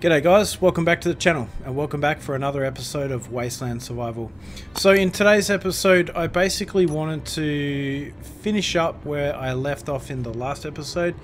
G'day guys, welcome back to the channel and welcome back for another episode of Wasteland Survival. So in today's episode I basically wanted to finish up where I left off in the last episode.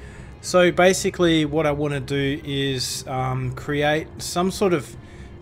So basically what I want to do is um, create some sort of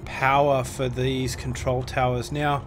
power for these control towers. Now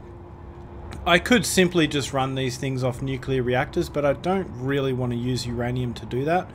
I could simply just run these things off nuclear reactors but I don't really want to use uranium to do that.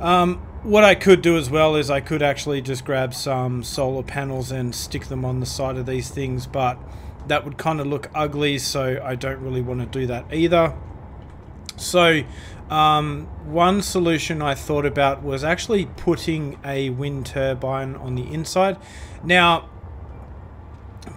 Um, what I could do as well is I could actually just grab some solar panels and stick them on the side of these things, but that would kind of look ugly, so I don't really want to do that either. So, um, one solution I thought about was actually putting a wind turbine on the inside. Now,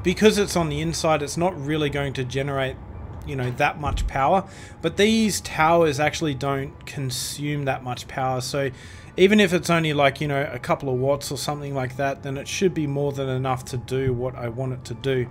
because it's on the inside, it's not really going to generate you know that much power. But these towers actually don't consume that much power. So even if it's only like you know a couple of watts or something like that then it should be more than enough to do what I want it to do.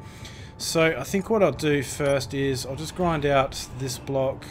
So I think what I'll do first is I'll just grind out this block.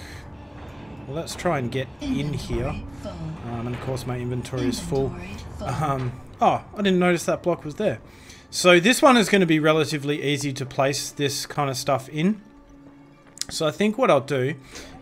Well let's try and get in here. Um, and of course my inventory is full. Um, oh I didn't notice that block was there. So this one is going to be relatively easy to place this kind of stuff in so I think what I'll do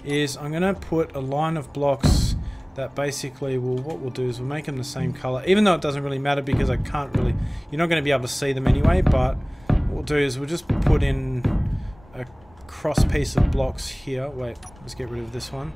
is I'm going to put a line of blocks that basically will, what we'll do is we'll make them the same color, even though it doesn't really matter because I can't really, you're not going to be able to see them anyway, but what we'll do is we'll just put in a cross piece of blocks here. Wait, let's get rid of this one.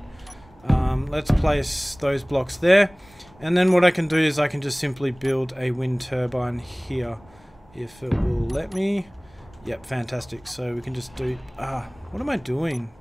Um, let's place those blocks there. And then what I can do is I can just simply build a wind turbine here if it will let me. Yep, fantastic. So we can just do... Ah, what am I doing?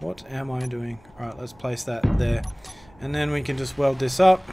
What am I doing? Alright, let's place that there. And then we can just weld this up.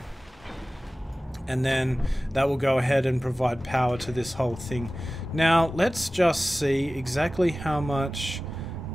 And then that will go ahead and provide power to this whole thing. Now, let's just see exactly how much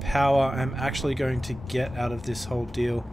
power I'm actually going to get out of this whole deal.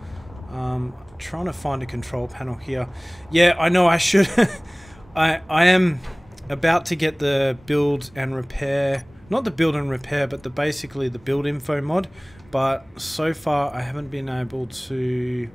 Um, trying to find a control panel here. Yeah, I know I should... I, I am about to get the build and repair not the build and repair, but the basically the build info mod. But so far, I haven't been able to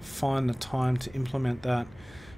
find the time to implement that.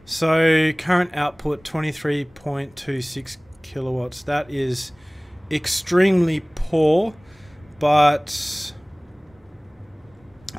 So current output 23.26 kilowatts. That is extremely poor, but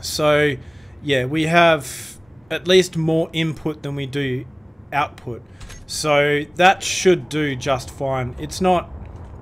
so yeah, we have at least more input than we do output. So that should do just fine. It's not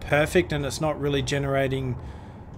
perfect and it's not really generating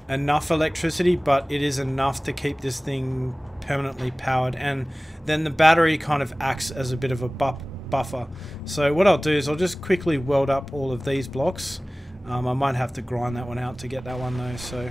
enough electricity, but it is enough to keep this thing permanently powered. And then the battery kind of acts as a bit of a bu buffer. So what I'll do is I'll just quickly weld up all of these blocks. Um, I might have to grind that one out to get that one though, so...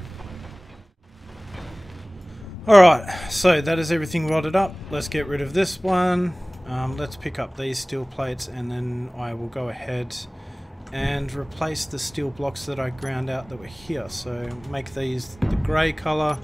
Alright, so that is everything welded up. Let's get rid of this one. Um, let's pick up these steel plates and then I will go ahead and replace the steel blocks that I ground out that were here. So make these the grey colour.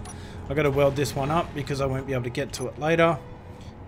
I've got to weld this one up because I won't be able to get to it later.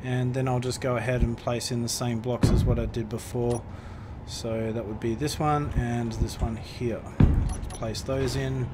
And then I'll just go ahead and place in the same blocks as what I did before. So that would be this one and this one here. Let's place those in.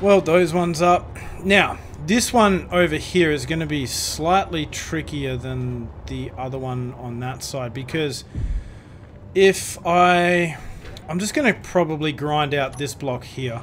Weld those ones up. Now, this one over here is going to be slightly trickier than the other one on that side because if I I'm just going to probably grind out this block here.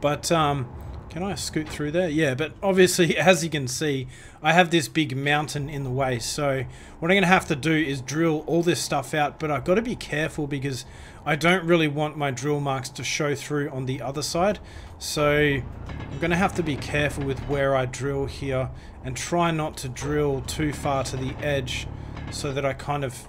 But, um, can I scoot through there? Yeah, but obviously, as you can see, I have this big mountain in the way. So what I'm going to have to do is drill all this stuff out. But I've got to be careful because I don't really want my drill marks to show through on the other side. So I'm going to have to be careful with where I drill here and try not to drill too far to the edge so that I kind of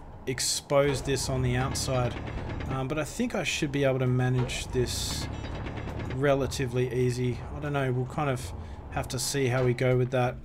expose this on the outside. Um, but I think I should be able to manage this relatively easy. I don't know, we'll kind of have to see how we go with that.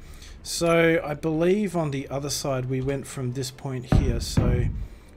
So I believe on the other side we went from this point here, so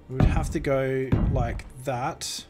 we would have to go like that.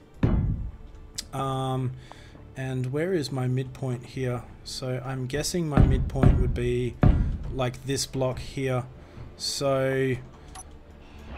Um, and where is my midpoint here? So I'm guessing my midpoint would be like this block here. So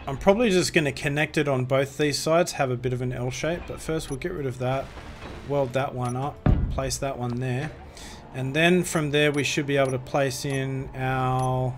I'm probably just going to connect it on both these sides, have a bit of an L shape, but first we'll get rid of that, weld that one up, place that one there, and then from there we should be able to place in our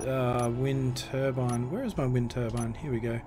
uh, wind turbine. Where is my wind turbine? Here we go.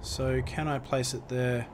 So can I place it there?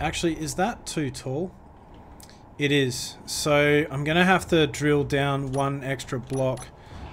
Actually, is that too tall? It is. So I'm going to have to drill down one extra block.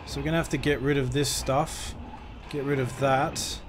So we're going to have to get rid of this stuff. Get rid of that.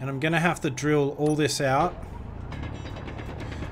And I'm going to have to drill all this out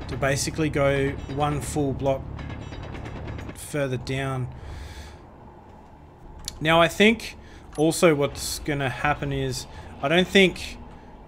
to basically go one full block further down. Now I think also what's going to happen is I don't think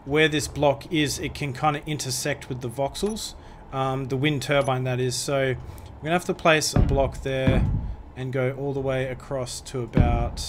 where this block is it can kind of intersect with the voxels. Um, the wind turbine that is. So we're to have to place a block there and go all the way across to about,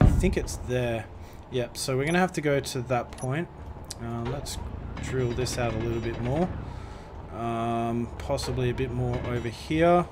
I think it's there. Yep, so we're going to have to go to that point. Uh, let's drill this out a little bit more. Um, possibly a bit more over here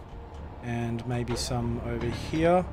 and maybe some over here.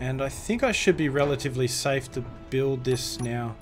And I think I should be relatively safe to build this now.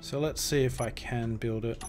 So let's see if I can build it.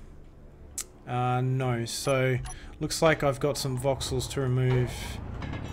Uh, no, so looks like I've got some voxels to remove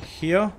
here.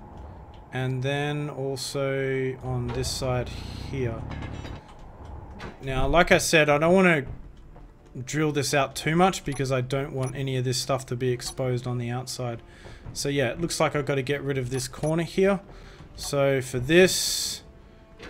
And then also on this side here. Now, like I said, I don't want to drill this out too much because I don't want any of this stuff to be exposed on the outside. So yeah, it looks like I've got to get rid of this corner here. So for this,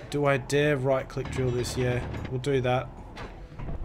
do I dare right click drill this? Yeah, we'll do that.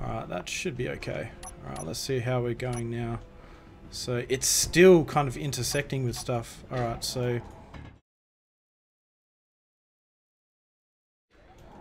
Alright, that should be okay. Alright, let's see how we're going now. So it's still kind of intersecting with stuff. Alright, so...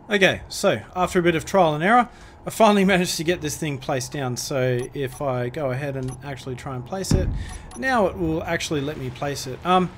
Okay, so after a bit of trial and error, I finally managed to get this thing placed down. So if I go ahead and actually try and place it, now it will actually let me place it. Um,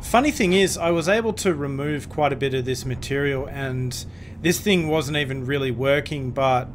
funny thing is, I was able to remove quite a bit of this material and this thing wasn't even really working, but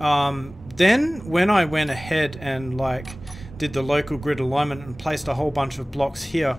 um, then when I went ahead and like did the local grid alignment and placed a whole bunch of blocks here,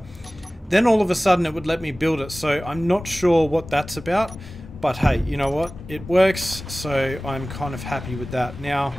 then all of a sudden it would let me build it. So I'm not sure what that's about. But hey, you know what? It works, so I'm kind of happy with that. Now,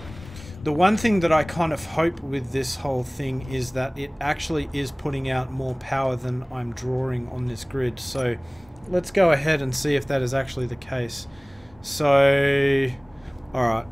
the one thing that I kind of hope with this whole thing is that it actually is putting out more power than I'm drawing on this grid. So let's go ahead and see if that is actually the case. So, alright.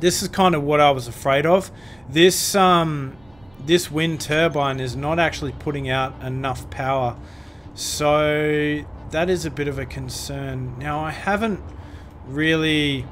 This is kind of what I was afraid of. This, um, this wind turbine is not actually putting out enough power. So that is a bit of a concern. Now, I haven't really...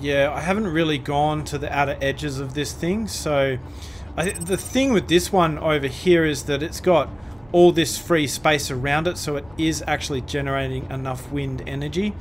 Yeah, I haven't really gone to the outer edges of this thing, so... I, the thing with this one over here is that it's got all this free space around it, so it is actually generating enough wind energy.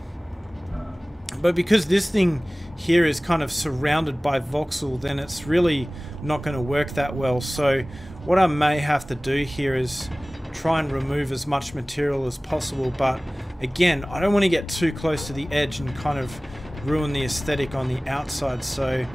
But because this thing here is kind of surrounded by voxel, then it's really not going to work that well. So what I may have to do here is try and remove as much material as possible but again I don't want to get too close to the edge and kind of ruin the aesthetic on the outside so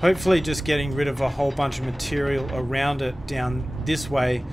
hopefully just getting rid of a whole bunch of material around it down this way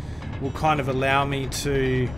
will kind of allow me to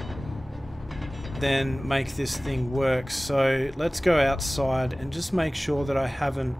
then make this thing work so let's go outside and just make sure that I haven't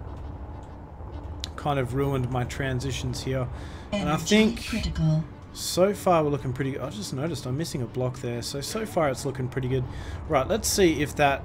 kind of ruined my transitions here and I think critical. So far we're looking pretty good. I just noticed I'm missing a block there. So, so far it's looking pretty good. Right, let's see if that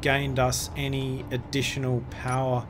gained us any additional power.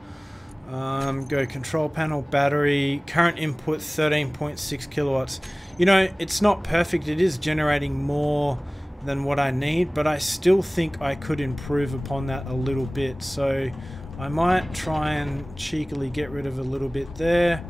Um, go control panel, battery, current input 13.6 kilowatts. You know, it's not perfect. It is generating more than what I need, but I still think I could improve upon that a little bit. So I might try and cheekily get rid of a little bit there.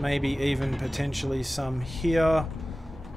Maybe even potentially some here.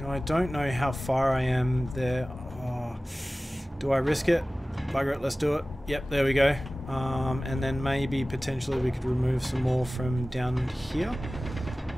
I don't know how far I am there. Oh, do I risk it? Bugger it, let's do it. Yep, there we go. Um, and then maybe potentially we could remove some more from down here.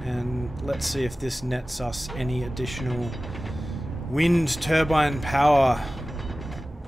And let's see if this nets us any additional wind turbine power.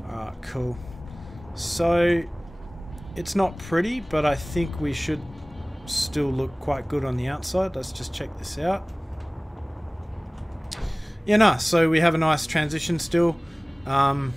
Alright, cool. So, it's not pretty, but I think we should still look quite good on the outside. Let's just check this out. Yeah, no, so we have a nice transition still. Um,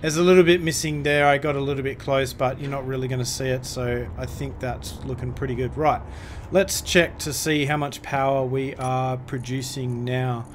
there's a little bit missing there. I got a little bit close, but you're not really going to see it. So I think that's looking pretty good. Right, let's check to see how much power we are producing now.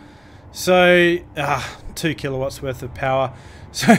So, ah, two kilowatts worth of power. So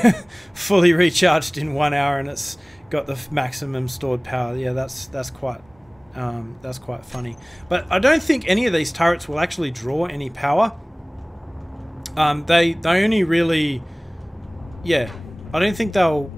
fully recharged in one hour and it's got the maximum stored power. Yeah, that's that's quite Um, that's quite funny. But I don't think any of these turrets will actually draw any power. Um, they, they only really... Yeah, I don't think they'll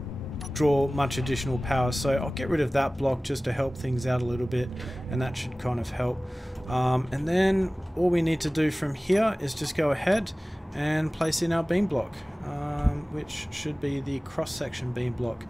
draw much additional power. So I'll get rid of that block just to help things out a little bit. And that should kind of help. Um, and then all we need to do from here is just go ahead and place in our beam block, um, which should be the cross-section beam block.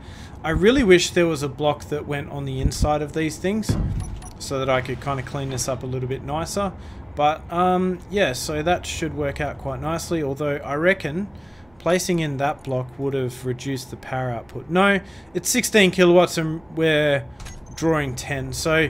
I really wish there was a block that went on the inside of these things so that I could kind of clean this up a little bit nicer. But um, yeah, so that should work out quite nicely, although I reckon placing in that block would have reduced the power output. No, it's 16 kilowatts and we're drawing 10. So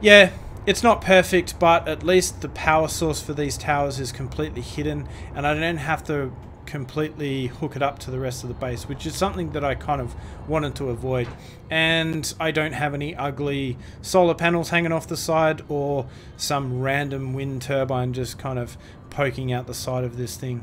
yeah, it's not perfect, but at least the power source for these towers is completely hidden and I don't have to completely hook it up to the rest of the base, which is something that I kind of wanted to avoid. And I don't have any ugly solar panels hanging off the side or some random wind turbine just kind of poking out the side of this thing.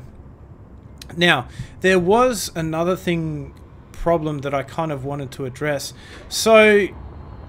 Now, there was another thing problem that I kind of wanted to address. So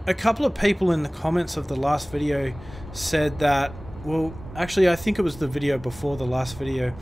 a couple of people in the comments of the last video said that, well, actually, I think it was the video before the last video.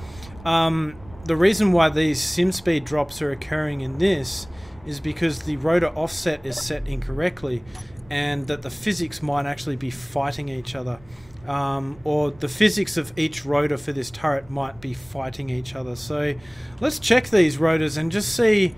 Um, the reason why these sim speed drops are occurring in this is because the rotor offset is set incorrectly and that the physics might actually be fighting each other. Um, or the physics of each rotor for this turret might be fighting each other. So let's check these rotors and just see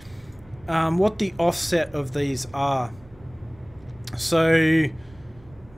um, what the offset of these are. So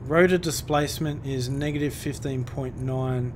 rotor displacement is negative 15.9.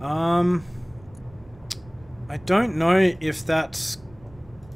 Um, I don't know if that's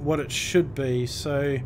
what it should be. So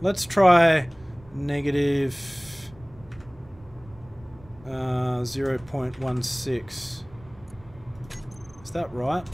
let's try negative, uh, 0.16. Is that right?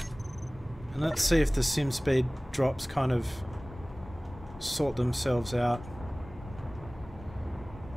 And let's see if the sim speed drops kind of sort themselves out.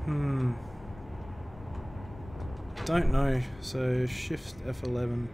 Hmm. Don't know. So shift F11.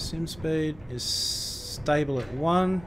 Sim speed is stable at 1.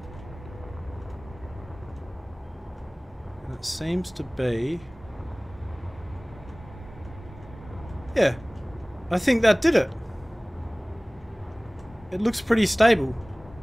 And it seems to be... Yeah. I think that did it. It looks pretty stable.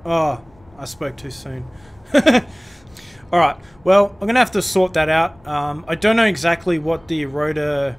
Oh, I spoke too soon. Alright, well, I'm going to have to sort that out. Um, I don't know exactly what the rotor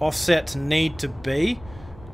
offsets need to be.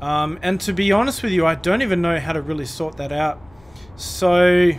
Um, and to be honest with you, I don't even know how to really sort that out. So,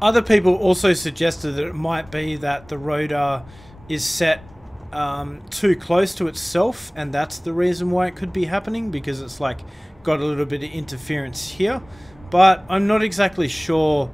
other people also suggested that it might be that the rotor is set um, too close to itself, and that's the reason why it could be happening, because it's like got a little bit of interference here. But I'm not exactly sure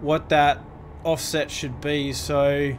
what that offset should be. So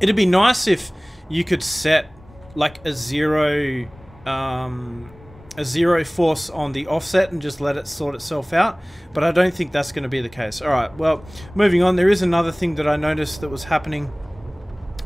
it'd be nice if you could set like a zero um, a zero force on the offset and just let it sort itself out but I don't think that's going to be the case. Alright well moving on there is another thing that I noticed that was happening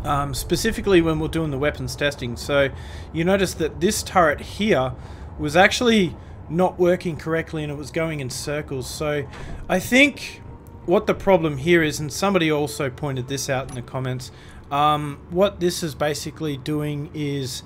um, specifically when we're doing the weapons testing. So you notice that this turret here was actually not working correctly and it was going in circles. So I think what the problem here is, and somebody also pointed this out in the comments, um, what this is basically doing is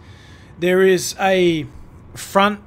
there is a front,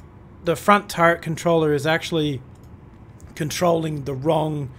the front turret controller is actually controlling the wrong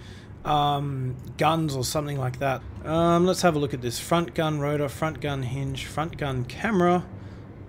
um, guns or something like that. Um, let's have a look at this. Front gun rotor, front gun hinge, front gun camera,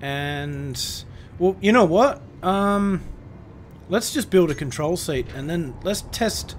and, well, you know what? Um, let's just build a control seat and then let's test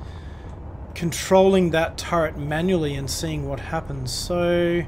controlling that turret manually and seeing what happens. So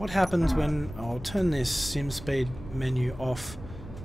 what happens when I'll turn this sim speed menu off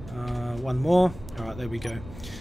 uh, one more? Alright there we go.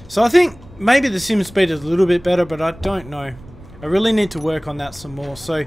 So I think maybe the sim speed is a little bit better but I don't know. I really need to work on that some more. So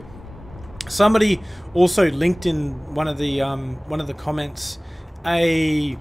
somebody also linked in one of the um, one of the comments a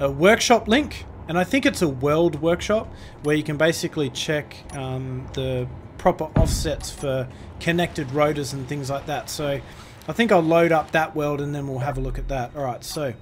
a workshop link and I think it's a weld workshop where you can basically check um, the proper offsets for connected rotors and things like that. So I think I'll load up that weld and then we'll have a look at that. Alright, so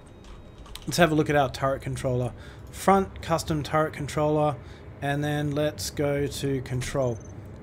let's have a look at our turret controller. Front custom turret controller and then let's go to control.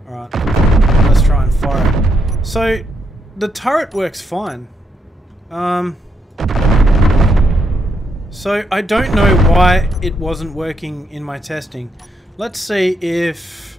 Alright, let's try and fire it. So the turret works fine. Um, so I don't know why it wasn't working in my testing. Let's see if...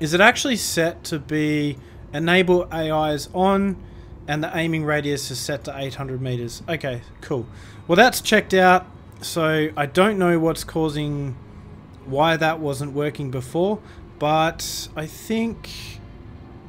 Is it actually set to be enable AIs on and the aiming radius is set to 800 meters. Okay, cool. Well, that's checked out. So I don't know what's causing why that wasn't working before, but I think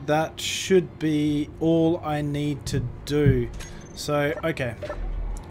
that should be all I need to do. So, okay.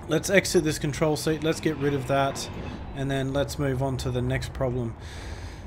Let's exit this control seat. Let's get rid of that. And then let's move on to the next problem.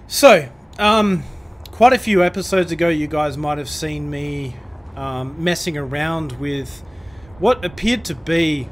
So, um, quite a few episodes ago, you guys might have seen me um, messing around with what appeared to be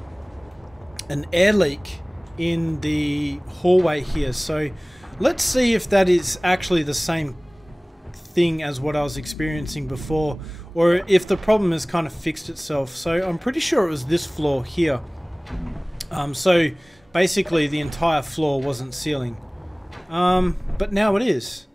an air leak in the hallway here. So, let's see if that is actually the same thing as what I was experiencing before or if the problem has kind of fixed itself. So I'm pretty sure it was this floor here. Um, so basically the entire floor wasn't sealing. Um, but now it is.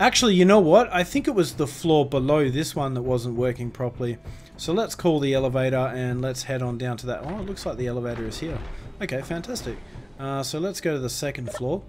Actually, you know what? I think it was the floor below this one that wasn't working properly. So let's call the elevator and let's head on down to that. Oh, it looks like the elevator is here. Okay, fantastic. Uh, so let's go to the second floor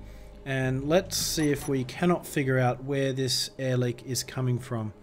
and let's see if we cannot figure out where this air leak is coming from.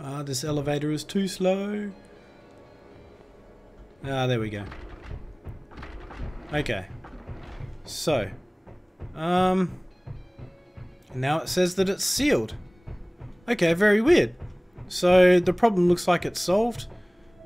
Ah, uh, this elevator is too slow. Ah, there we go. Okay. So. Um. Now it says that it's sealed. Okay, very weird. So the problem looks like it's solved.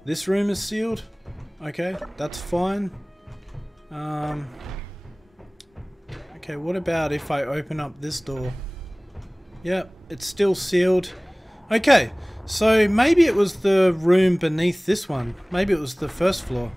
This room is sealed. Okay, that's fine. Um. Okay, what about if I open up this door? Yep, it's still sealed. Okay, so maybe it was the room beneath this one. Maybe it was the first floor.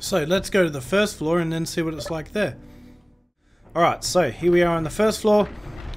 So let's go to the first floor and then see what it's like there. Alright, so here we are on the first floor.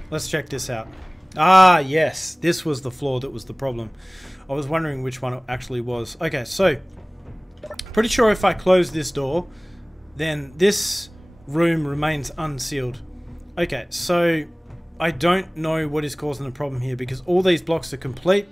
Let's check this out. Ah, yes, this was the floor that was the problem. I was wondering which one it actually was. Okay, so, pretty sure if I close this door, then this room remains unsealed. Okay, so I don't know what is causing the problem here because all these blocks are complete.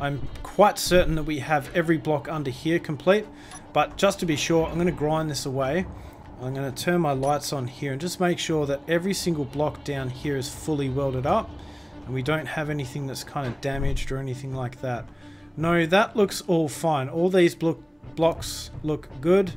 I'm quite certain that we have every block under here complete. But just to be sure, I'm going to grind this away. I'm going to turn my lights on here and just make sure that every single block down here is fully welded up. And we don't have anything that's kind of damaged or anything like that. No, that looks all fine. All these blo blocks look good.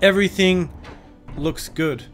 Everything looks good.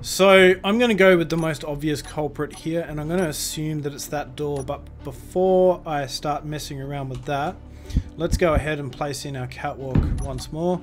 So I'm going to go with the most obvious culprit here and I'm going to assume that it's that door but before I start messing around with that let's go ahead and place in our catwalk once more.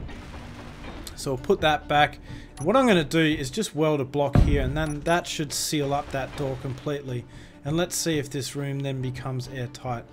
So we'll put that back. what I'm going to do is just weld a block here and then that should seal up that door completely. And let's see if this room then becomes airtight.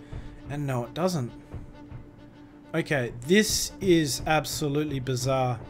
And no it doesn't. Okay, this is absolutely bizarre.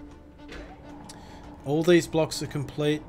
All these blocks are complete.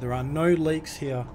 There are no leaks here.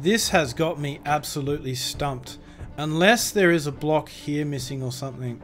This has got me absolutely stumped. Unless there is a block here missing or something.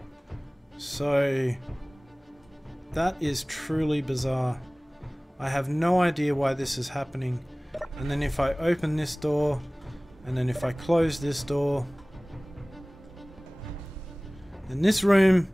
So... That is truly bizarre. I have no idea why this is happening. And then if I open this door, and then if I close this door, then this room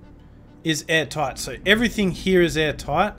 is airtight. So everything here is airtight.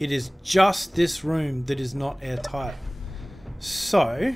It is just this room that is not airtight. So,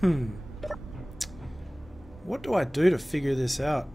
hmm. What do I do to figure this out?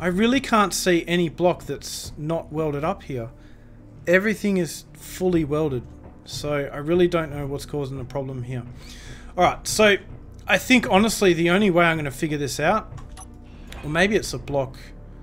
I really can't see any block that's not welded up here. Everything is fully welded. So I really don't know what's causing the problem here. Alright, so I think honestly the only way I'm going to figure this out, or maybe it's a block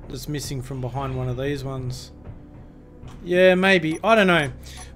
that's missing from behind one of these ones. Yeah, maybe. I don't know.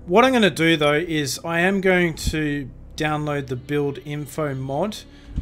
What I'm going to do though is I am going to download the build info mod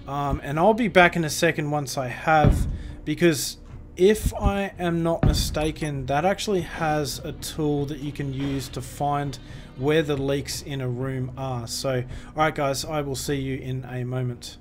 um, and I'll be back in a second once I have because if I am not mistaken that actually has a tool that you can use to find where the leaks in a room are so alright guys I will see you in a moment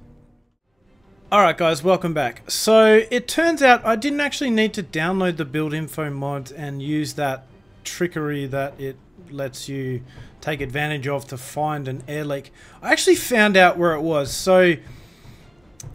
Alright guys, welcome back. So it turns out I didn't actually need to download the build info mod and use that trickery that it lets you take advantage of to find an air leak. I actually found out where it was. So,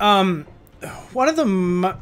um, one of the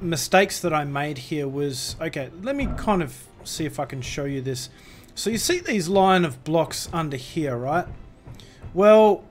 mistakes that I made here was okay. Let me kind of see if I can show you this. So you see these line of blocks under here, right? Well,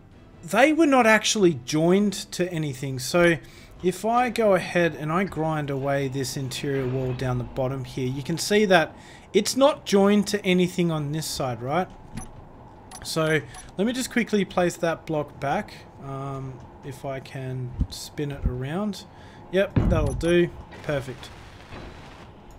they were not actually joined to anything. So if I go ahead and I grind away this interior wall down the bottom here, you can see that it's not joined to anything on this side, right? So let me just quickly place that block back. Um, if I can spin it around. Yep, that'll do. Perfect.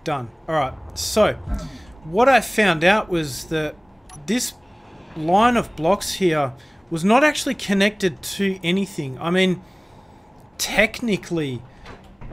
Done. Alright, so what I found out was that this line of blocks here was not actually connected to anything. I mean, technically,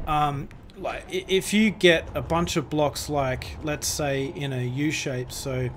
um, like if you get a bunch of blocks like, let's say, in a U shape, so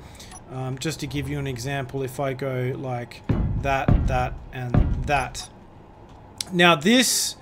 um, just to give you an example, if I go like that, that, and that. Now this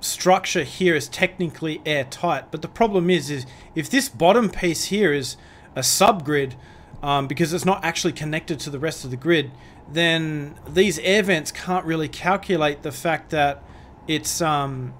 structure here is technically airtight, but the problem is, is if this bottom piece here is a subgrid, um, because it's not actually connected to the rest of the grid, then these air vents can't really calculate the fact that it's, um,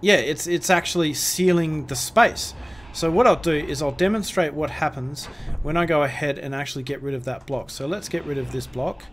yeah, it's, it's actually sealing the space. So what I'll do is I'll demonstrate what happens when I go ahead and actually get rid of that block. So let's get rid of this block.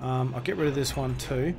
Um, I'll get rid of this one too.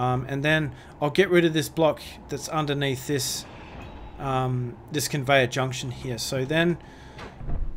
Um, and then I'll get rid of this block that's underneath this um, this conveyor junction here. So then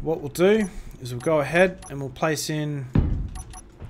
what we'll do is we'll go ahead and we'll place in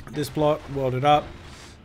this block, weld it up,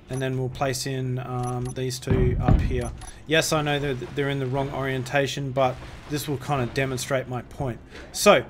and then we'll place in um, these two up here. Yes, I know that they're in the wrong orientation, but this will kind of demonstrate my point. So,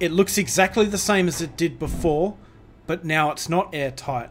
it looks exactly the same as it did before, but now it's not airtight.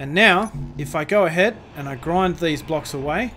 And now, if I go ahead and I grind these blocks away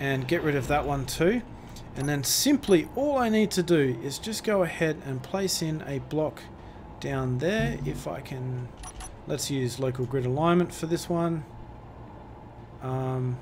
and get rid of that one too, and then simply all I need to do is just go ahead and place in a block down there. If I can, let's use local grid alignment for this one. Um,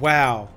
wow.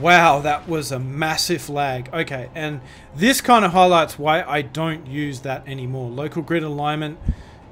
Wow, that was a massive lag. Okay, and this kind of highlights why I don't use that anymore. Local grid alignment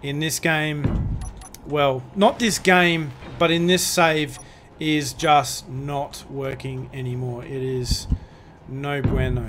in this game, well, not this game, but in this save is just not working anymore. It is no bueno.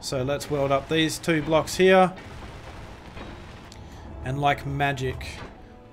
So let's weld up these two blocks here. And like magic,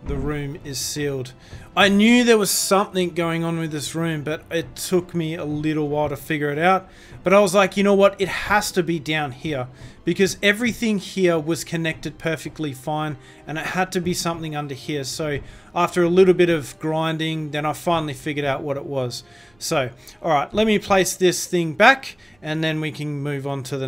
the room is sealed. I knew there was something going on with this room, but it took me a little while to figure it out. But I was like, you know what? It has to be down here because everything here was connected perfectly fine and it had to be something under here. So after a little bit of grinding, then I finally figured out what it was. So, all right, let me place this thing back and then we can move on to the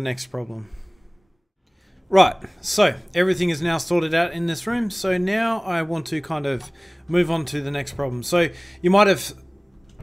next problem. Right, so everything is now sorted out in this room. So now I want to kind of move on to the next problem. So you might have,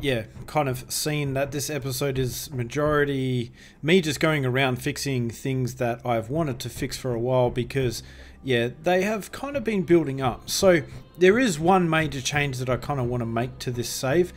yeah, kind of seen that this episode is majority me just going around fixing things that I've wanted to fix for a while because, yeah, they have kind of been building up. So there is one major change that I kind of want to make to this save.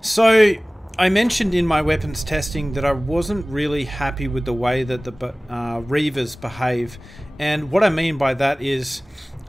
So I mentioned in my weapons testing that I wasn't really happy with the way that the uh, Reavers behave. And what I mean by that is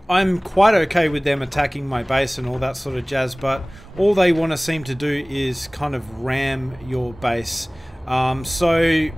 I'm quite okay with them attacking my base and all that sort of jazz, but all they want to seem to do is kind of ram your base. Um, so,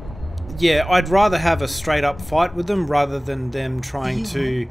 yeah, I'd rather have a straight up fight with them rather than them trying to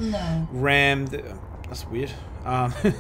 ram the... That's weird. Um,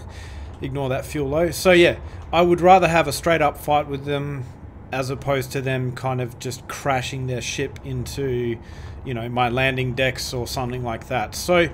ignore that fuel low. So yeah, I would rather have a straight up fight with them as opposed to them kind of just crashing their ship into, you know, my landing decks or something like that. So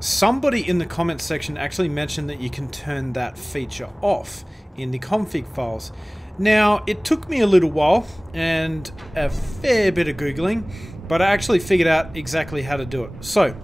somebody in the comments section actually mentioned that you can turn that feature off in the config files. Now, it took me a little while and a fair bit of Googling, but I actually figured out exactly how to do it. So,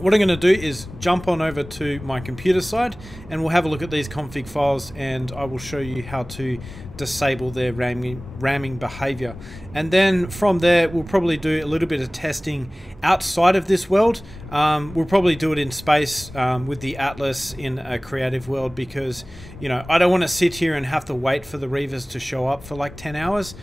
what I'm going to do is jump on over to my computer side and we'll have a look at these config files and I will show you how to disable their ramming, ramming behavior. And then from there, we'll probably do a little bit of testing outside of this world. Um, we'll probably do it in space um, with the Atlas in a creative world because, you know, I don't want to sit here and have to wait for the Reavers to show up for like 10 hours.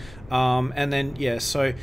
Um, and then, yeah, so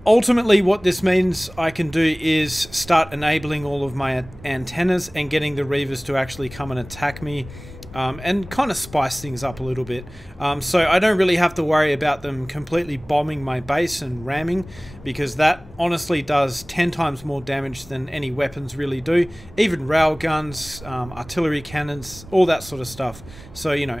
ultimately what this means I can do is start enabling all of my antennas and getting the Reavers to actually come and attack me um, and kind of spice things up a little bit. Um, so I don't really have to worry about them completely bombing my base and ramming because that honestly does 10 times more damage than any weapons really do. Even rail guns, um, artillery cannons, all that sort of stuff. So, you know,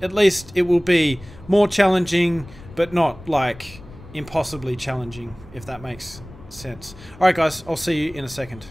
at least it will be more challenging, but not like impossibly challenging, if that makes sense. Alright guys, I'll see you in a second.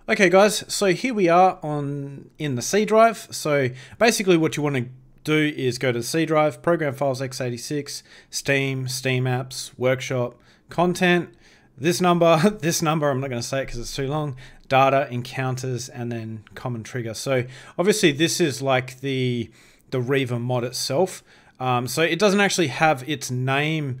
Okay guys, so here we are on in the C drive. So basically what you want to do is go to the C drive, program files x86, Steam, Steam apps, workshop, content, this number, this number, I'm not going to say it because it's too long, data, encounters, and then common trigger. So obviously this is like the, the Reaver mod itself. Um, so it doesn't actually have its name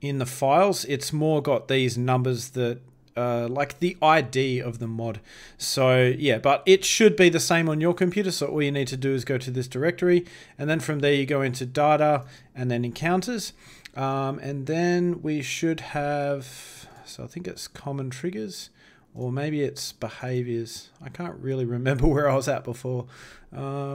in the files. It's more got these numbers that uh, like the ID of the mod. So yeah, but it should be the same on your computer. So all you need to do is go to this directory and then from there you go into data and then encounters. Um, and then we should have, so I think it's common triggers or maybe it's behaviors. I can't really remember where I was at before. Uh,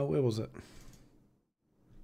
where was it?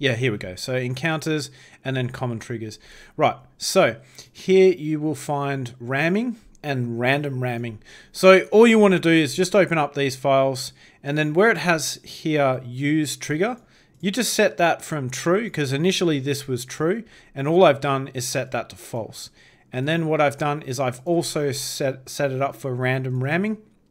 Yeah, here we go. So encounters and then common triggers. Right, so here you will find ramming and random ramming. So all you want to do is just open up these files and then where it has here use trigger, you just set that from true because initially this was true and all I've done is set that to false. And then what I've done is I've also set, set it up for random ramming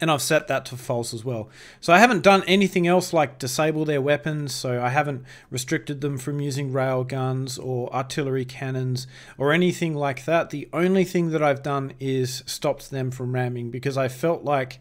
and I've set that to false as well. So I haven't done anything else like disable their weapons, so I haven't restricted them from using rail guns or artillery cannons or anything like that. The only thing that I've done is stopped them from ramming because I felt like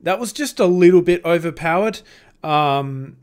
that was just a little bit overpowered. Um,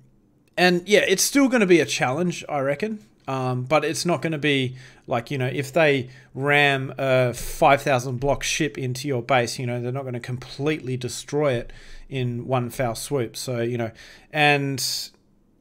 and yeah, it's still going to be a challenge, I reckon. Um, but it's not going to be like, you know, if they ram a 5,000 block ship into your base, you know, they're not going to completely destroy it in one foul swoop. So, you know, and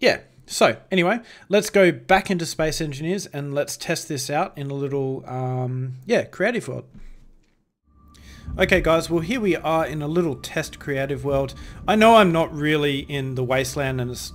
yeah. So, anyway, let's go back into Space Engineers and let's test this out in a little, um, yeah, creative world. Okay guys, well here we are in a little test creative world. I know I'm not really in the wasteland and it's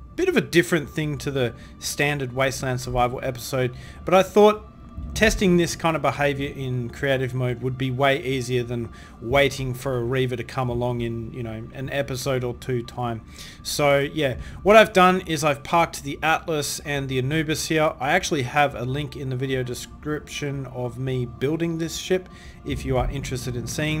bit of a different thing to the standard Wasteland Survival episode, but I thought testing this kind of behavior in creative mode would be way easier than waiting for a Reaver to come along in, you know, an episode or two time. So yeah, what I've done is I've parked the Atlas and the Anubis here. I actually have a link in the video description of me building this ship if you are interested in seeing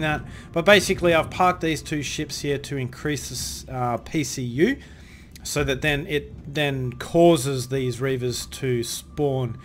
that. But basically I've parked these two ships here to increase this uh, PCU so that then it then causes these reavers to spawn.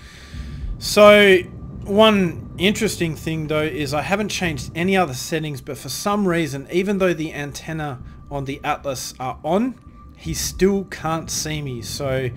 So one interesting thing though is I haven't changed any other settings but for some reason even though the antenna on the Atlas are on he still can't see me so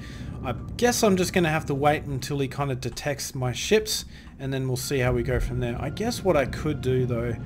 I guess I'm just gonna have to wait until he kind of detects my ships and then we'll see how we go from there. I guess what I could do though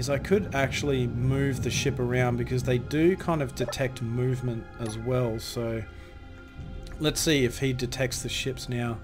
is I could actually move the ship around because they do kind of detect movement as well. So let's see if he detects the ships now.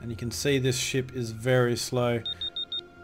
And you can see this ship is very slow.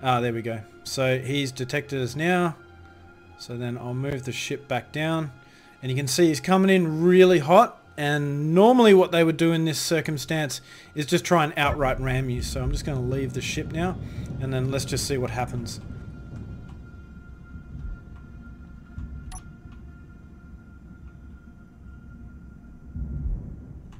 Ah, there we go. So he's detected us now. So then I'll move the ship back down. And you can see he's coming in really hot. And normally what they would do in this circumstance is just try and outright ram you. So I'm just going to leave the ship now and then let's just see what happens.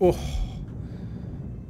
Oh,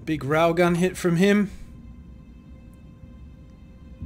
big railgun hit from him.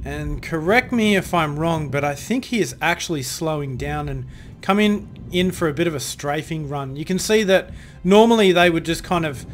And correct me if I'm wrong, but I think he is actually slowing down and coming in for a bit of a strafing run. You can see that normally they would just kind of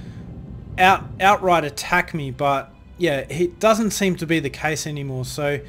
out outright attack me, but yeah, it doesn't seem to be the case anymore. So,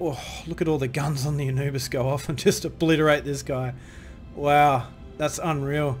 oh, look at all the guns on the Anubis go off and just obliterate this guy. Wow, that's unreal.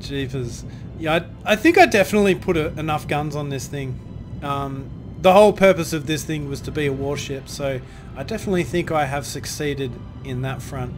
Jeepers. Yeah, I, I, think I definitely put a, enough guns on this thing. Um, the whole purpose of this thing was to be a warship, so I definitely think I have succeeded in that front.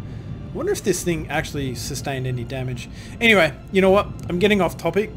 I wonder if this thing actually sustained any damage. Anyway, you know what? I'm getting off topic.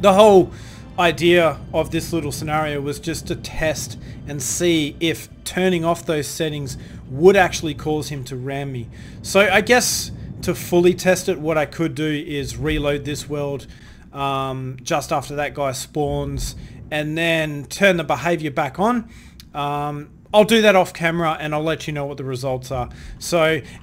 the whole idea of this little scenario was just to test and see if turning off those settings would actually cause him to ram me. So I guess to fully test it, what I could do is reload this world um, just after that guy spawns and then turn the behavior back on. Um, I'll do that off camera and I'll let you know what the results are. So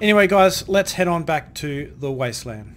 anyway guys, let's head on back to the wasteland.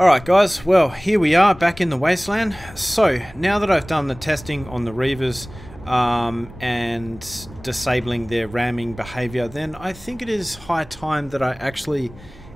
Alright guys, well here we are back in the wasteland. So now that I've done the testing on the Reavers um, and disabling their ramming behavior, then I think it is high time that I actually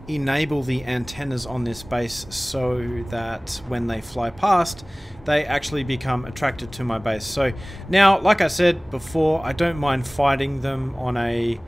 enable the antennas on this base so that when they fly past they actually become attracted to my base. So now, like I said before, I don't mind fighting them on a,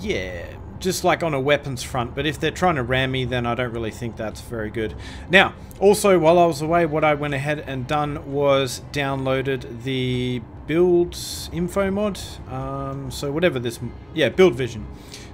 yeah, just like on a weapons front, but if they're trying to ram me, then I don't really think that's very good. Now, also, while I was away, what I went ahead and done was downloaded the build info mod. Um, so whatever this, yeah, build vision.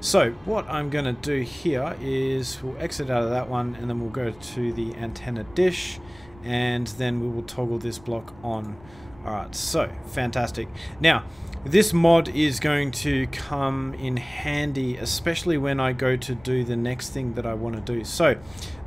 So what I'm going to do here is we'll exit out of that one and then we'll go to the antenna dish and then we will toggle this block on. Alright, so fantastic. Now, this mod is going to come in handy, especially when I go to do the next thing that I want to do. So,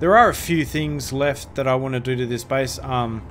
there are a few things left that I want to do to this base. Um,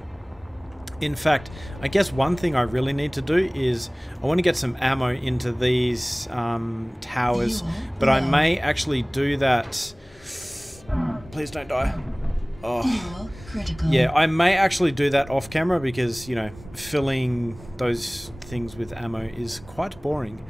in fact, I guess one thing I really need to do is I want to get some ammo into these um, towers, but I may actually do that. Please don't die. Oh. Yeah, I may actually do that off camera because, you know, filling those things with ammo is quite boring.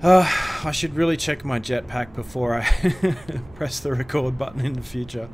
Uh, I should really check my jetpack before I press the record button in the future.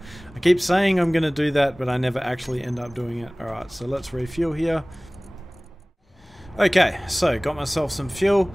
Keep saying I'm going to do that, but I never actually end up doing it. Alright, so let's refuel here. Okay, so got myself some fuel.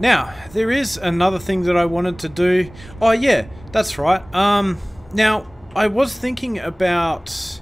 Now, there is another thing that I wanted to do. Oh yeah, that's right. Um, now, I was thinking about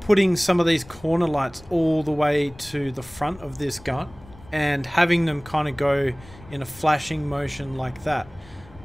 putting some of these corner lights all the way to the front of this gun and having them kind of go in a flashing motion like that.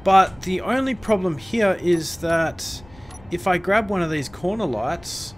But the only problem here is that if I grab one of these corner lights,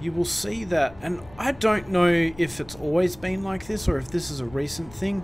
you will see that, and I don't know if it's always been like this or if this is a recent thing,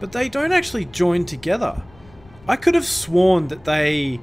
but they don't actually join together. I could have sworn that they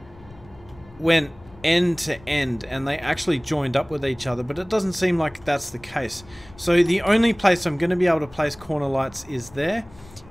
went end to end and they actually joined up with each other but it doesn't seem like that's the case so the only place I'm going to be able to place corner lights is there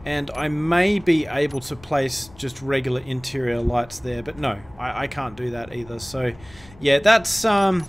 and I may be able to place just regular interior lights there but no I, I can't do that either so yeah that's um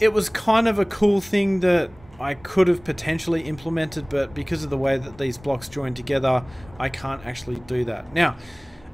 it was kind of a cool thing that I could have potentially implemented but because of the way that these blocks join together I can't actually do that now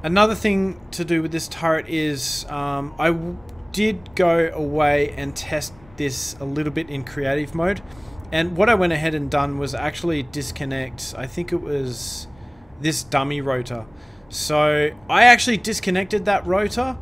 Another thing to do with this turret is um, I did go away and test this a little bit in creative mode. And what I went ahead and done was actually disconnect, I think it was this dummy rotor. So I actually disconnected that rotor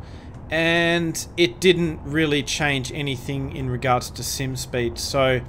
and it didn't really change anything in regards to sim speed. So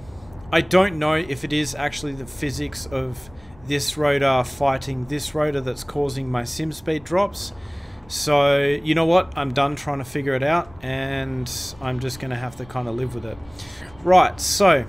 I don't know if it is actually the physics of this rotor fighting this rotor that's causing my sim speed drops. So, you know what? I'm done trying to figure it out and I'm just going to have to kind of live with it. Right, so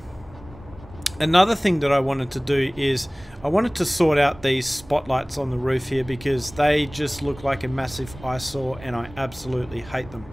another thing that I wanted to do is I wanted to sort out these spotlights on the roof here because they just look like a massive eyesore and I absolutely hate them.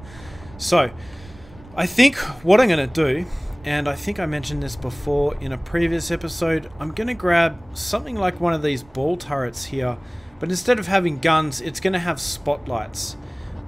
So, I think what I'm going to do and I think I mentioned this before in a previous episode, I'm going to grab something like one of these ball turrets here, but instead of having guns, it's going to have spotlights.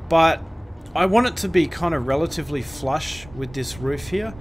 But I want it to be kind of relatively flush with this roof here.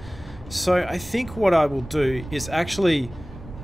So I think what I will do is actually,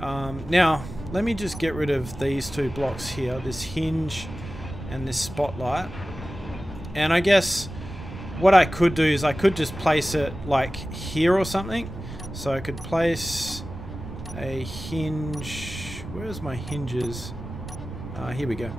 um, now let me just get rid of these two blocks here, this hinge and this spotlight. And I guess what I could do is I could just place it like here or something. So I could place a hinge. Where's my hinges? Uh, here we go.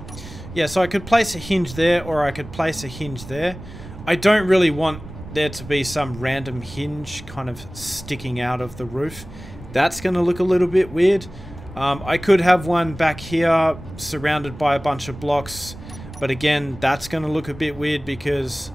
Yeah, so I could place a hinge there or I could place a hinge there. I don't really want there to be some random hinge kind of sticking out of the roof. That's going to look a little bit weird. Um, I could have one back here surrounded by a bunch of blocks. But again, that's going to look a bit weird because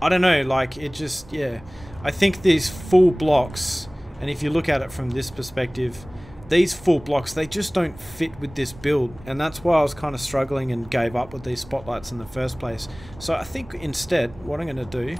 I don't know, like, it just, yeah. I think these full blocks And if you look at it from this perspective, these full blocks, they just don't fit with this build. And that's why I was kind of struggling and gave up with these spotlights in the first place. So I think instead, what I'm going to do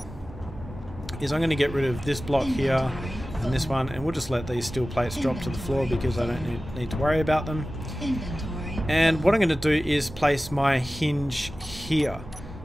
is I'm going to get rid of this block here and this one and we'll just let these steel plates drop to the floor because I don't need, need to worry about them. And what I'm going to do is place my hinge here.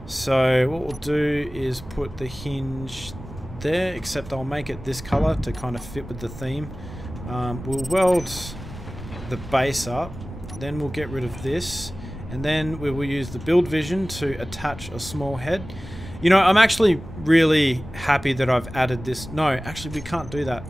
So what we'll do is put the hinge there, except I'll make it this color to kind of fit with the theme. Um, we'll weld the base up, then we'll get rid of this, and then we will use the build vision to attach a small head. You know, I'm actually really happy that I've added this. No, actually we can't do that.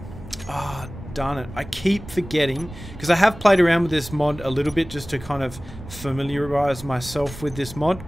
Ah, oh, darn it. I keep forgetting, because I have played around with this mod a little bit just to kind of familiarize myself with this mod.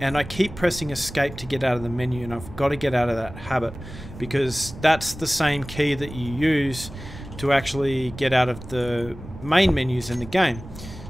And I keep pressing escape to get out of the menu and I've got to get out of that habit because that's the same key that you use to actually get out of the main menus in the game.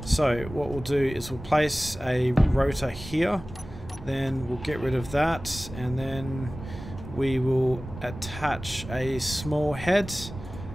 So what we'll do is we'll place a rotor here then we'll get rid of that and then we will attach a small head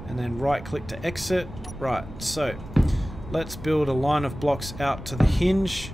and then right click to exit. Right so let's build a line of blocks out to the hinge.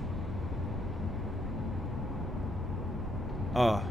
Oh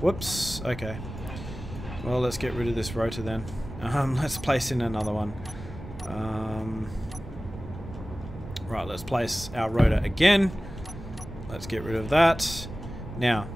whoops okay. Well let's get rid of this rotor then. Um, let's place in another one. Um, right let's place our rotor again Let's get rid of that. Now,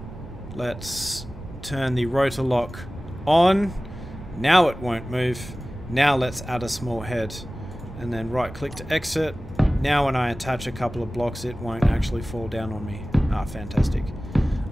let's turn the rotor lock on. Now it won't move. Now let's add a small head. And then right click to exit. Now when I attach a couple of blocks, it won't actually fall down on me. Ah, fantastic.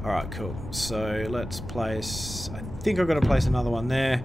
Alright, cool. So let's place... I think I've got to place another one there.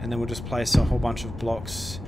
And then we'll just place a whole bunch of blocks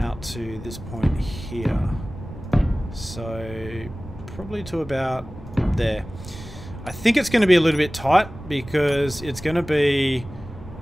out to this point here. So probably to about there. I think it's going to be a little bit tight because it's going to be,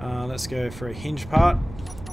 uh, let's go for a hinge part.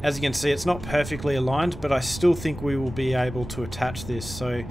As you can see, it's not perfectly aligned, but I still think we will be able to attach this. So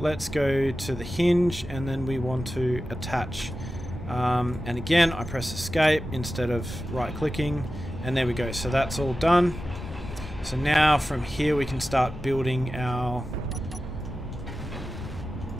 let's go to the hinge and then we want to attach. Um, and again, I press escape instead of right clicking and there we go. So that's all done. So now from here we can start building our,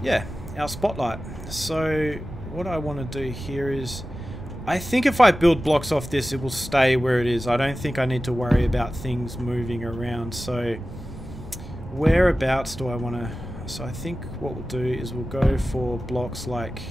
yeah, our spotlight. So what I want to do here is I think if I build blocks off this it will stay where it is. I don't think I need to worry about things moving around. So whereabouts do I want to... So I think what we'll do is we'll go for blocks like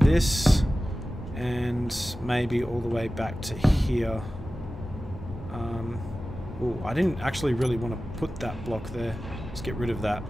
this and maybe all the way back to here. Um, oh, I didn't actually really want to put that block there. Let's get rid of that.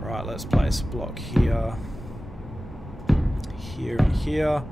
Right, let's place a block here, here and here,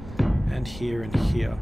and here and here.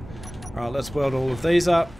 Alright, let's weld all of these up.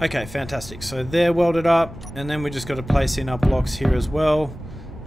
Okay, fantastic. So they're welded up, and then we just got to place in our blocks here as well,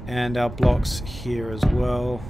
and our blocks here as well.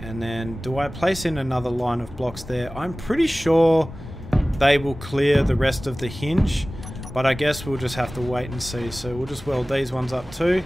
And then, do I place in another line of blocks there? I'm pretty sure they will clear the rest of the hinge, but I guess we'll just have to wait and see. So we'll just weld these ones up too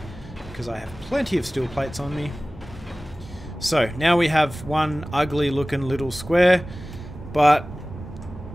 because I have plenty of steel plates on me. So now we have one ugly looking little square, but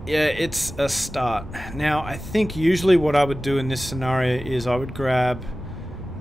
yeah, it's a start. Now I think usually what I would do in this scenario is I would grab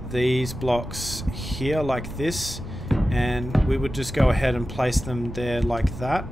these blocks here like this and we would just go ahead and place them there like that.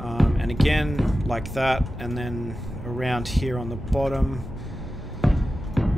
Um, and again like that and then around here on the bottom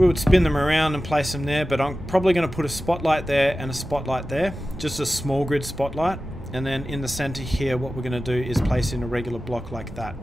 we would spin them around and place them there, but I'm probably going to put a spotlight there and a spotlight there, just a small grid spotlight. And then in the center here, what we're going to do is place in a regular block like that.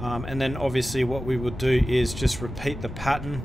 Um, and then obviously what we would do is just repeat the pattern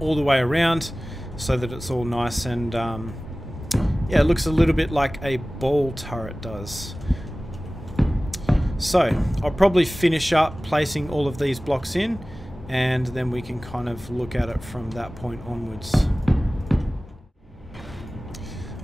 all the way around so that it's all nice and um, yeah, it looks a little bit like a ball turret does. So I'll probably finish up placing all of these blocks in and then we can kind of look at it from that point onwards.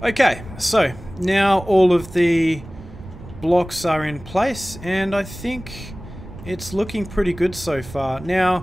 Okay, so now all of the blocks are in place and I think it's looking pretty good so far. Now,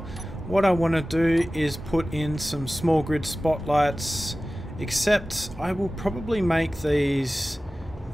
what I want to do is put in some small grid spotlights, except I will probably make these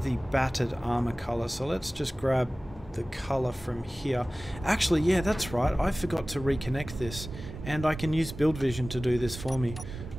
the battered armor color. So let's just grab the color from here. Actually, yeah, that's right. I forgot to reconnect this. And I can use Build Vision to do this for me.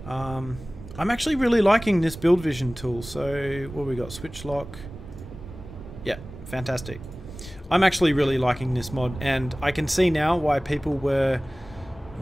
Um, I'm actually really liking this Build Vision tool. So, what we got? Switch lock. Yeah, fantastic. I'm actually really liking this mod. And I can see now why people were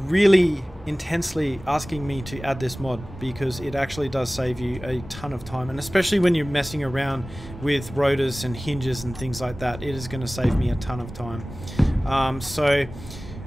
really intensely asking me to add this mod because it actually does save you a ton of time. And especially when you're messing around with rotors and hinges and things like that it is going to save me a ton of time. Um, so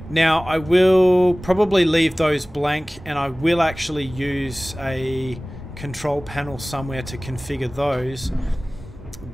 now I will probably leave those blank and I will actually use a control panel somewhere to configure those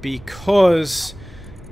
because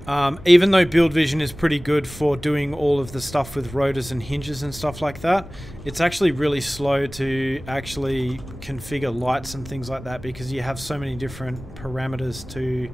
um, even though Build Vision is pretty good for doing all of the stuff with rotors and hinges and stuff like that, it's actually really slow to actually configure lights and things like that because you have so many different parameters to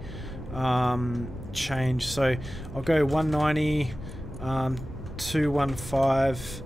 um, change. So I'll go 190, um, 215,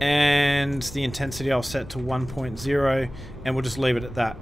and the intensity I'll set to 1.0 and we'll just leave it at that.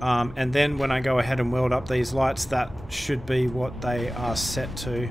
Um, and then when I go ahead and weld up these lights, that should be what they are set to.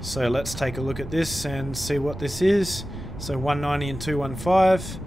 So let's take a look at this and see what this is. So 190 and 215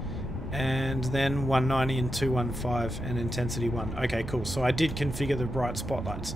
and then 190 and 215 and intensity 1. Okay, cool. So I did configure the bright spotlights.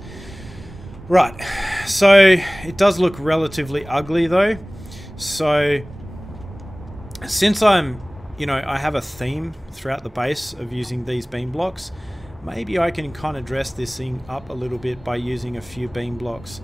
Right, so it does look relatively ugly though. So since I'm, you know, I have a theme throughout the base of using these beam blocks, maybe I can kind of dress this thing up a little bit by using a few beam blocks.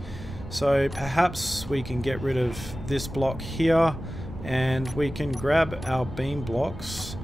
So perhaps we can get rid of this block here and we can grab our beam blocks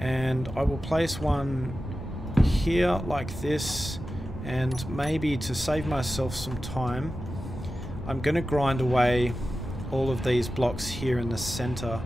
and I will place one here like this and maybe to save myself some time I'm going to grind away all of these blocks here in the center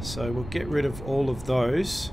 so we'll get rid of all of those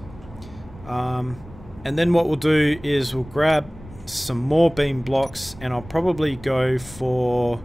um, and then what we'll do is we'll grab some more beam blocks and I'll probably go for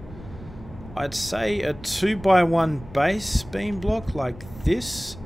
I'd say a 2 by one base beam block like this.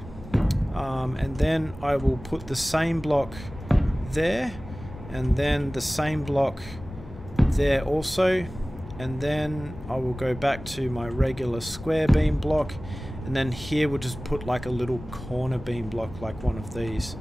Um, and then I will put the same block there and then the same block there also. And then I will go back to my regular square beam block. And then here we'll just put like a little corner beam block like one of these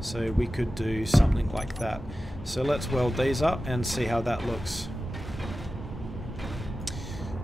so we could do something like that. So let's weld these up and see how that looks.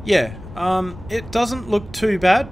Yeah, um, it doesn't look too bad,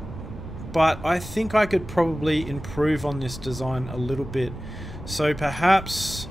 but I think I could probably improve on this design a little bit. So perhaps...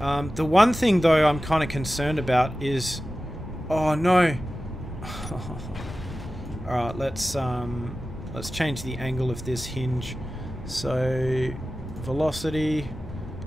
Um, the one thing though I'm kind of concerned about is... Oh no! Alright, let's, um, let's change the angle of this hinge. So, velocity,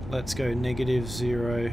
let's go negative zero.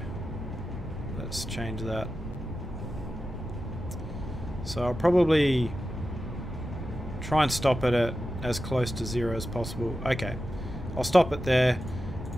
Let's change that. So I'll probably try and stop it at as close to zero as possible. Okay, I'll stop it there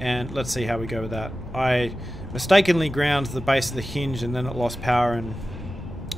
and let's see how we go with that. I mistakenly ground the base of the hinge and then it lost power and...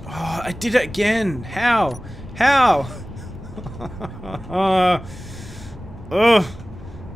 Oh, I did it again! How? How? oh.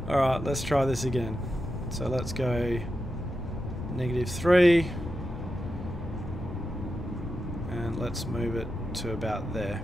Alright, let's try this again. So let's go negative 3 and let's move it to about there.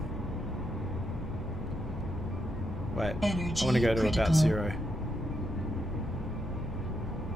Wait, Energy I want to go to critical. about 0.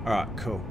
Alright, cool.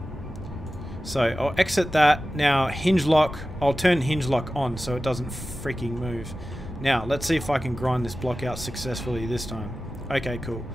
So I'll exit that. Now hinge lock, I'll turn hinge lock on so it doesn't freaking move. Now let's see if I can grind this block out successfully this time. Okay, cool.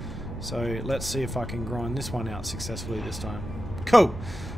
So let's see if I can grind this one out successfully this time. Cool.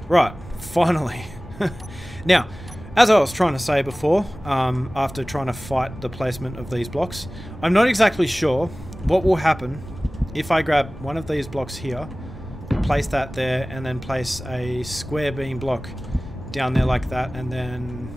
Right, finally. now, as I was trying to say before, um, after trying to fight the placement of these blocks, I'm not exactly sure what will happen if I grab one of these blocks here, place that there, and then place a square beam block down there like that, and then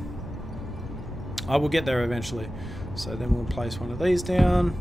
I will get there eventually. So then we'll place one of these down,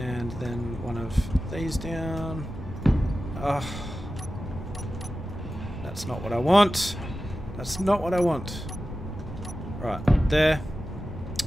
and then one of these down. Ugh. That's not what I want. That's not what I want. Right, there.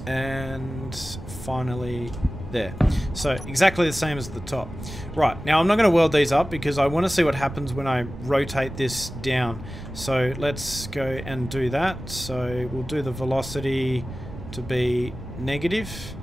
And finally there. So exactly the same as the top. Right, now I'm not going to weld these up because I want to see what happens when I rotate this down. So let's go and do that. So we'll do the velocity to be negative.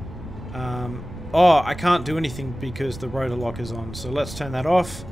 Um, Oh, I can't do anything because the rotor lock is on. So let's turn that off.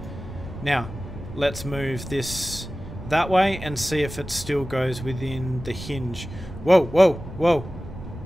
Now, let's move this that way and see if it still goes within the hinge. Whoa, whoa, whoa.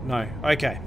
No, okay.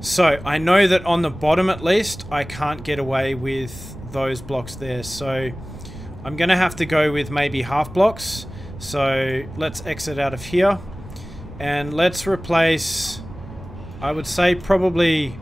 So, I know that on the bottom at least, I can't get away with those blocks there. So, I'm going to have to go with maybe half blocks. So, let's exit out of here. And let's replace, I would say probably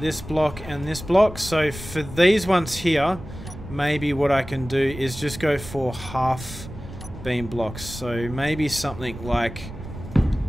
this block and this block. So, for these ones here, maybe what I can do is just go for half beam blocks. So, maybe something like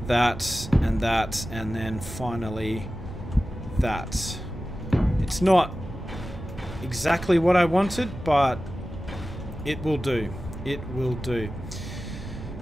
that and that and then finally that. It's not exactly what I wanted, but it will do. It will do.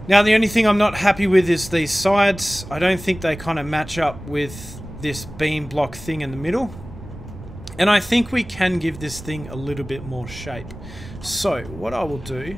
Now the only thing I'm not happy with is these sides. I don't think they kind of match up with this beam block thing in the middle. And I think we can give this thing a little bit more shape. So what I will do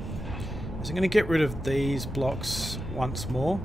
is I'm going to get rid of these blocks once more.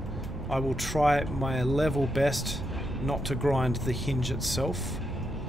I will try my level best not to grind the hinge itself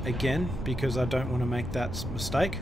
again because I don't want to make that mistake.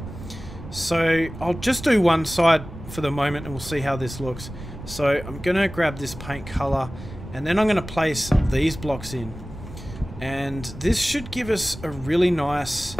So I'll just do one side for the moment and we'll see how this looks. So I'm going to grab this paint color and then I'm going to place these blocks in. And this should give us a really nice,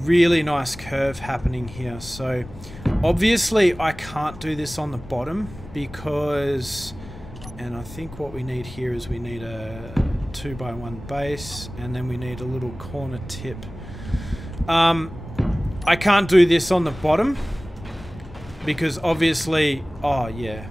really nice curve happening here. So obviously I can't do this on the bottom because and I think what we need here is we need a 2 by one base and then we need a little corner tip. Um, I can't do this on the bottom because obviously, oh yeah,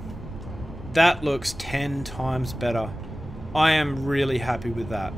that looks 10 times better. I am really happy with that.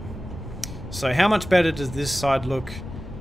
So how much better does this side look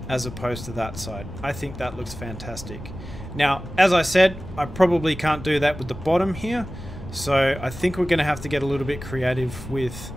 as opposed to that side? I think that looks fantastic. Now, as I said, I probably can't do that with the bottom here so I think we're going to have to get a little bit creative with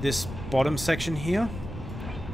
this bottom section here.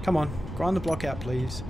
Come on, grind the block out, please.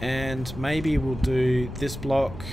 And maybe we'll do this block.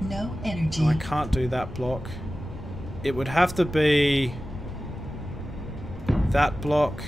No energy. No, I can't do that block. It would have to be that block,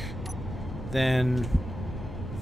then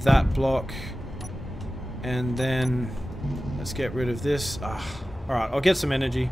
that block, and then let's get rid of this. Ah, Alright, I'll get some energy.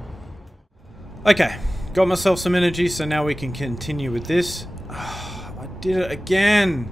Okay, Got myself some energy, so now we can continue with this. Oh, I did it again.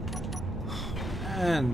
man.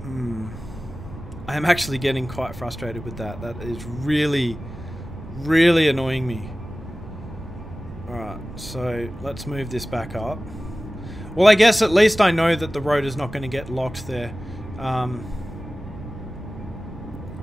Hmm. I am actually getting quite frustrated with that. That is really, really annoying me. Alright, so let's move this back up. Well, I guess at least I know that the road is not going to get locked there. Um,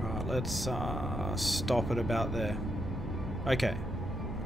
Alright, let's uh, stop it about there. Okay,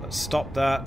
Let's stop that.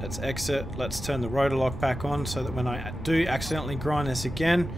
Let's exit. Let's turn the rotor lock back on so that when I do accidentally grind this again.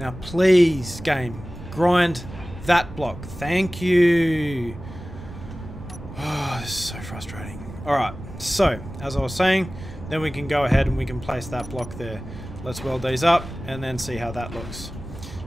Now please, game, grind that block. Thank you. Oh, this is so frustrating. Alright, so, as I was saying, then we can go ahead and we can place that block there. Let's weld these up and then see how that looks.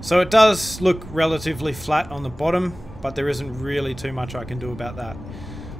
So it does look relatively flat on the bottom, but there isn't really too much I can do about that.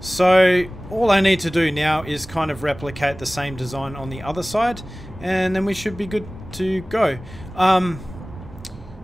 So all I need to do now is kind of replicate the same design on the other side and then we should be good to go. Um,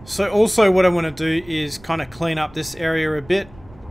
so also what I want to do is kind of clean up this area a bit.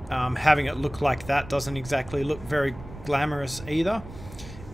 Um, having it look like that doesn't exactly look very glamorous either.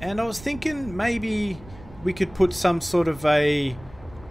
And I was thinking maybe we could put some sort of a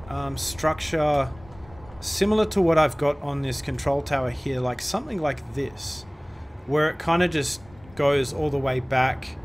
um, structure similar to what I've got on this control tower here, like something like this, where it kind of just goes all the way back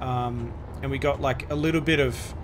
um, and we got like a little bit of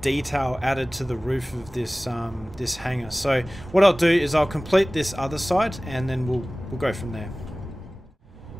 detail added to the roof of this um, this hangar. So what I'll do is I'll complete this other side and then we'll we'll go from there.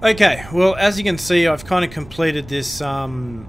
Okay well as you can see I've kind of completed this um,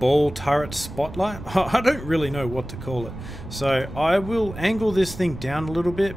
ball turret spotlight I don't really know what to call it so I will angle this thing down a little bit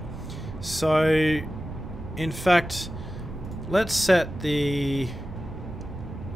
so in fact let's set the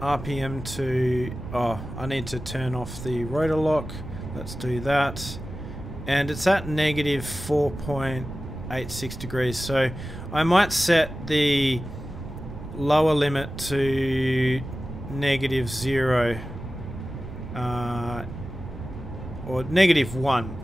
RPM to... Oh, I need to turn off the rotor lock. Let's do that. And it's at negative 4.86 degrees. So I might set the lower limit to negative 0 uh, or negative 1.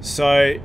So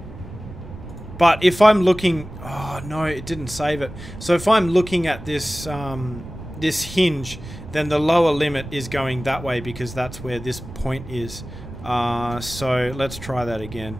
But if I'm looking... Oh, no, it didn't save it. So if I'm looking at this, um, this hinge, then the lower limit is going that way because that's where this point is. Uh, so let's try that again.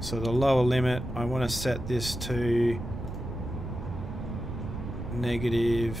So the lower limit, I want to set this to negative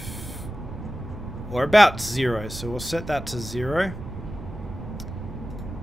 or about zero. So we'll set that to zero.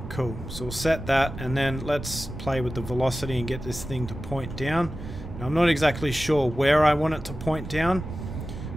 Cool. So we'll set that and then let's play with the velocity and get this thing to point down. Now, I'm not exactly sure where I want it to point down.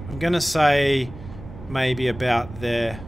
I'm going to say maybe about there.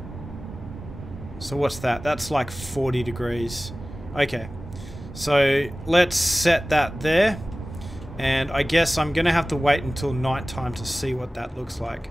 So what's that? That's like 40 degrees. Okay. So let's set that there. And I guess I'm going to have to wait until nighttime to see what that looks like.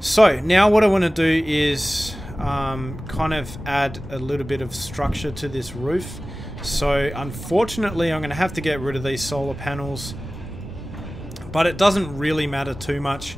So now what I want to do is um, kind of add a little bit of structure to this roof. So unfortunately I'm going to have to get rid of these solar panels. But it doesn't really matter too much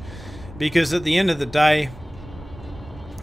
because at the end of the day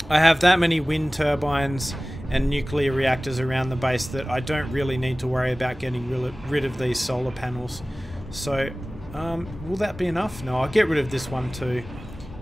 I have that many wind turbines and nuclear reactors around the base that I don't really need to worry about getting rid of these solar panels. So, um, will that be enough? No, I'll get rid of this one too.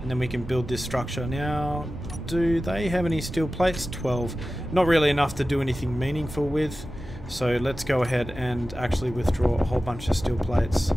And then we can build this structure. Now, do they have any steel plates? 12. Not really enough to do anything meaningful with. So let's go ahead and actually withdraw a whole bunch of steel plates.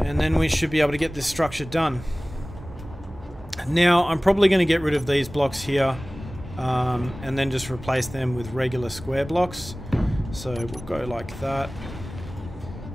And then we should be able to get this structure done. Now, I'm probably going to get rid of these blocks here. Um, and then just replace them with regular square blocks. So we'll go like that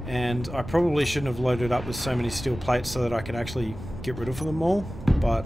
and I probably shouldn't have loaded up with so many steel plates so that I could actually get rid of them all, but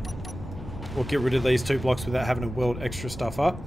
we'll get rid of these two blocks without having to weld extra stuff up.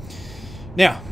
Now,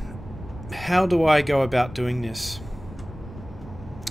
how do I go about doing this?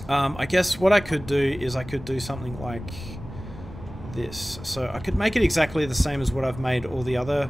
Um, I guess what I could do is I could do something like this. So I could make it exactly the same as what I've made all the other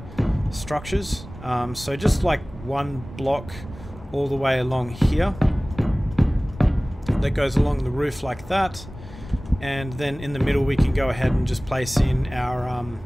structures. Um, so just like one block all the way along here that goes along the roof like that. And then in the middle we can go ahead and just place in our um,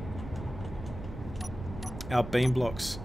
our beam blocks.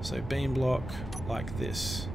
So beam block like this.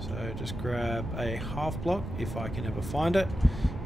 So just grab a half block if I can ever find it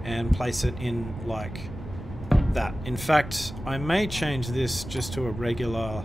and place it in like that. In fact, I may change this just to a regular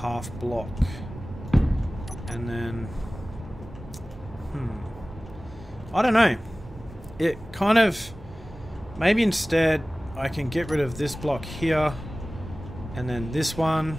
half block and then hmm I don't know. It kind of... Maybe instead I can get rid of this block here. And then this one.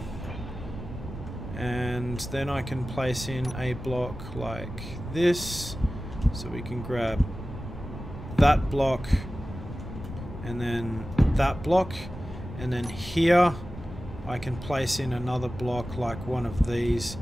And then I can place in a block like this. So we can grab that block. And then that block. And then here I can place in another block like one of these.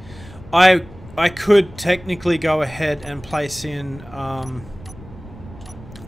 I I could technically go ahead and place in um,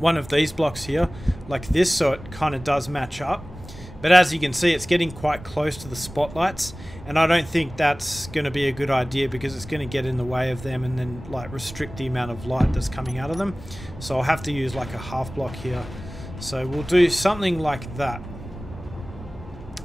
one of these blocks here, like this, so it kind of does match up. But as you can see, it's getting quite close to the spotlights, and I don't think that's going to be a good idea because it's going to get in the way of them and then like restrict the amount of light that's coming out of them. So I'll have to use like a half block here. So we'll do something like that.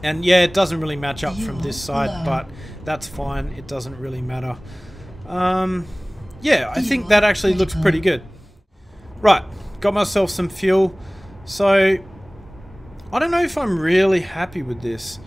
And yeah, it doesn't really match up from this side, but that's fine. It doesn't really matter. Um, yeah, I think that actually looks pretty good. Right, got myself some fuel. So, I don't know if I'm really happy with this.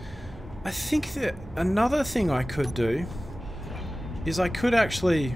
I think that another thing I could do is I could actually...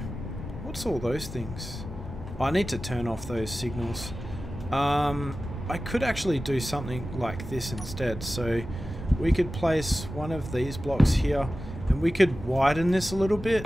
What's all those things? I need to turn off those signals. Um, I could actually do something like this instead. So we could place one of these blocks here and we could widen this a little bit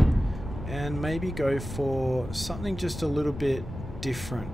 and maybe go for something just a little bit different.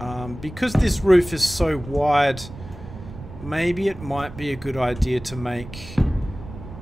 Um, because this roof is so wide, maybe it might be a good idea to make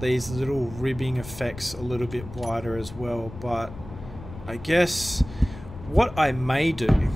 these little ribbing effects a little bit wider as well. But I guess what I may do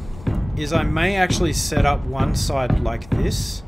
is I may actually set up one side like this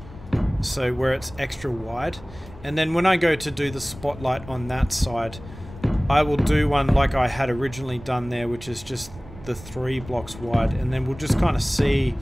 so where it's extra wide and then when I go to do the spotlight on that side I will do one like I had originally done there, which is just the three blocks wide, and then we'll just kind of see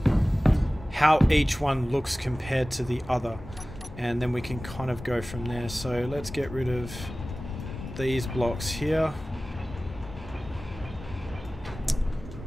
how each one looks compared to the other, and then we can kind of go from there. So let's get rid of these blocks here.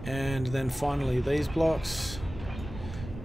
And then finally these blocks.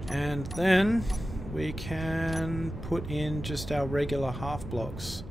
And then we can put in just our regular half blocks.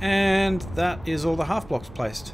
And that is all the half blocks placed.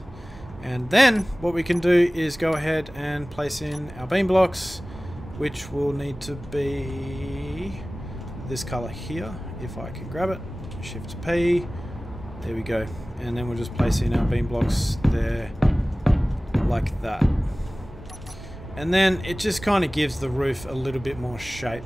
And then what we can do is go ahead and place in our beam blocks, which will need to be this color here, if I can grab it. Shift P, there we go. And then we'll just place in our beam blocks there like that. And then it just kind of gives the roof a little bit more shape.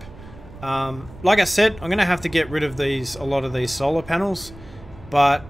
Um, like I said, I'm going to have to get rid of these, a lot of these solar panels, but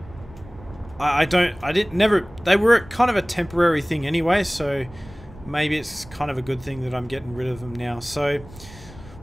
I, I don't, I didn't, never, they were kind of a temporary thing anyway, so maybe it's kind of a good thing that I'm getting rid of them now. So,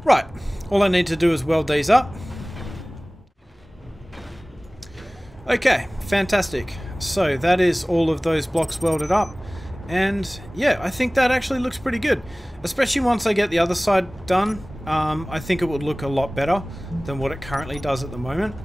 right, all I need to do is weld these up. Okay, fantastic. So that is all of those blocks welded up. And yeah, I think that actually looks pretty good. Especially once I get the other side done, um, I think it would look a lot better than what it currently does at the moment.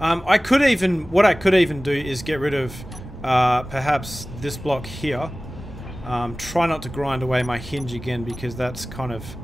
Um, I could even, what I could even do is get rid of uh, perhaps this block here. Um, try not to grind away my hinge again because that's kind of,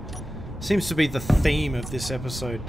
seems to be the theme of this episode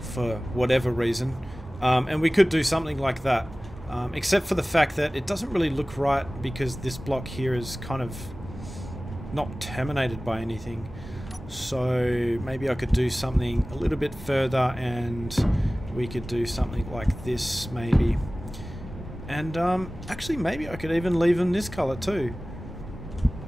for whatever reason. Um, and we could do something like that. Um, except for the fact that it doesn't really look right because this block here is kind of not terminated by anything. So maybe I could do something a little bit further and we could do something like this maybe. And um, actually maybe I could even leave them this color too.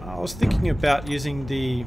I was thinking about using the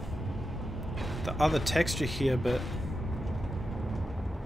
the other texture here but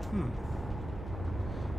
hmm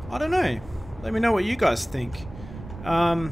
I don't know let me know what you guys think. Um,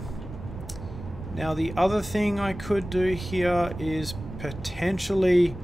now the other thing I could do here is potentially...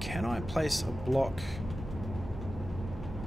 Can I place a block?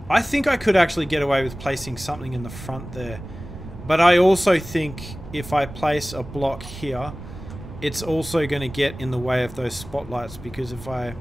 I think I could actually get away with placing something in the front there. But I also think if I place a block here, it's also going to get in the way of those spotlights because if I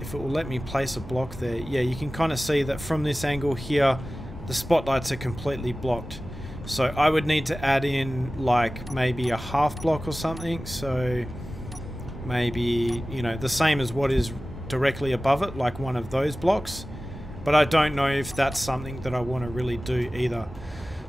if it will let me place a block there, yeah, you can kind of see that from this angle here, the spotlights are completely blocked. So I would need to add in like maybe a half block or something. So maybe, you know, the same as what is directly above it, like one of those blocks. But I don't know if that's something that I want to really do either.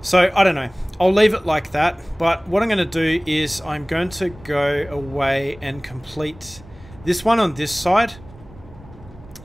So I don't know. I'll leave it like that. But what I'm going to do is I'm going to go away and complete this one on this side.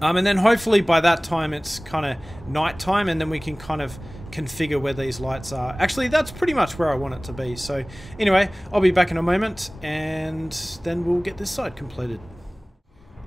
Um, and then hopefully by that time it's kind of night time and then we can kind of configure where these lights are. Actually, that's pretty much where I want it to be. So anyway, I'll be back in a moment and then we'll get this side completed.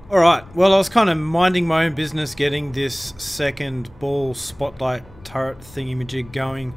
Alright, well I was kind of minding my own business getting this second ball spotlight turret thingy-majig going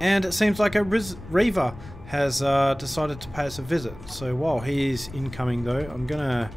and it seems like a Reaver has uh, decided to pay us a visit. So while he is incoming though, I'm to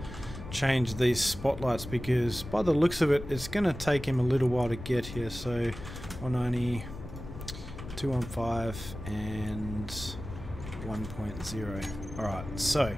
change these spotlights because by the looks of it it's to take him a little while to get here. So 190 215 and 1.0 alright so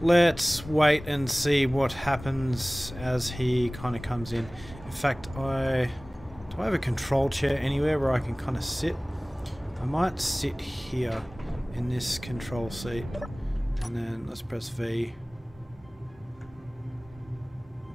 let's wait and see what happens as he kind of comes in in fact I do I have a control chair anywhere where I can kind of sit I might sit here in this control seat and then let's press V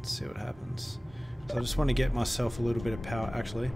Let's see what happens. So I just want to get myself a little bit of power, actually.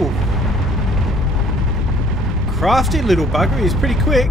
Ooh. Crafty little bugger, he's pretty quick.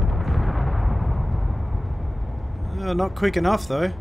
Uh, not quick enough, though.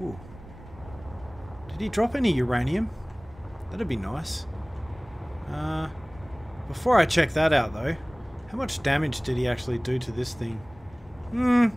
Ooh. Did he drop any uranium? That'd be nice. Uh, before I check that out though, how much damage did he actually do to this thing? Hmm,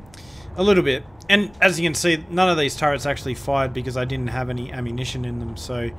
a little bit. And as you can see, none of these turrets actually fired because I didn't have any ammunition in them. So,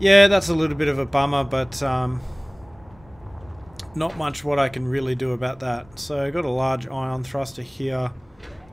yeah, that's a little bit of a bummer, but um, not much what I can really do about that. So, I've got a large ion thruster here, a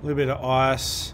little bit of ice,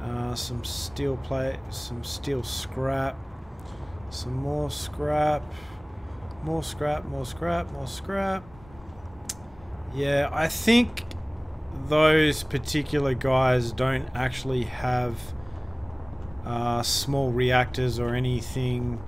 uh, some steel plate, some steel scrap, some more scrap. More scrap, more scrap, more scrap. Yeah, I think those particular guys don't actually have uh, small reactors or anything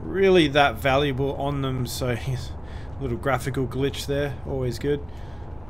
really that valuable on them. So little graphical glitch there, always good.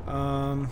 Um,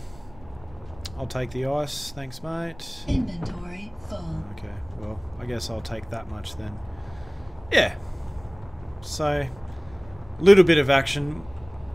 I'll take the ice, thanks mate. Inventory full. Okay, well, I guess I'll take that much then. Yeah. So, a little bit of action.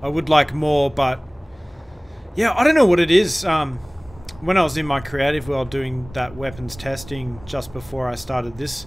I would like more, but yeah, I don't know what it is. Um, when I was in my creative world doing that weapons testing just before I started this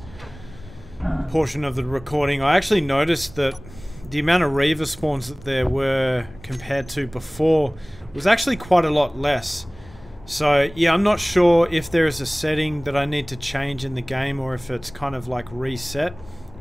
portion of the recording, I actually noticed that the amount of Reaver spawns that there were compared to before was actually quite a lot less. So yeah, I'm not sure if there is a setting that I need to change in the game or if it's kind of like reset.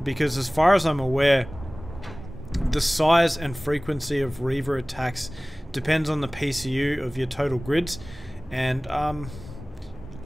Because as far as I'm aware, the size and frequency of Reaver attacks depends on the PCU of your total grids. And um,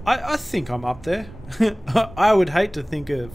I, I think I'm up there. I would hate to think of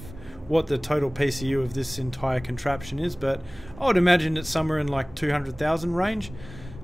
what the total PCU of this entire contraption is, but I would imagine it's somewhere in like 200,000 range.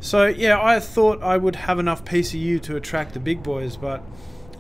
So yeah, I thought I would have enough PCU to attract the big boys, but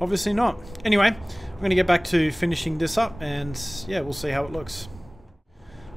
obviously not. Anyway, I'm going to get back to finishing this up and yeah, we'll see how it looks.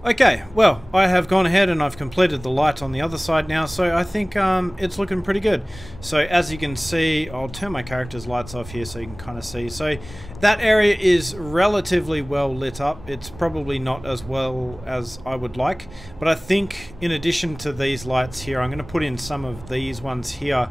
Okay, well, I have gone ahead and I've completed the light on the other side now, so I think um, it's looking pretty good. So as you can see, I'll turn my character's lights off here so you can kind of see. So that area is relatively well lit up. It's probably not as well as I would like, but I think in addition to these lights here, I'm going to put in some of these ones here,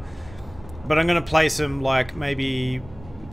but I'm going to place them like maybe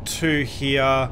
two here,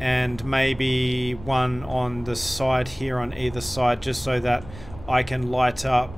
and maybe one on the side here on either side just so that I can light up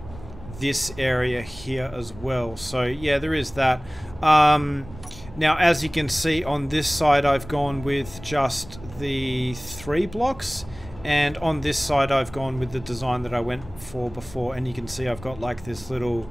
this area here as well. So yeah there is that. Um, now as you can see on this side I've gone with just the three blocks and on this side I've gone with the design that I went for before. And you can see I've got like this little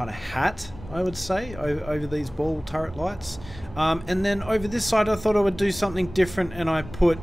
kind of hat, I would say, over, over these ball turret lights. Um, and then over this side, I thought I would do something different, and I put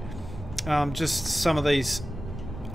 um, just some of these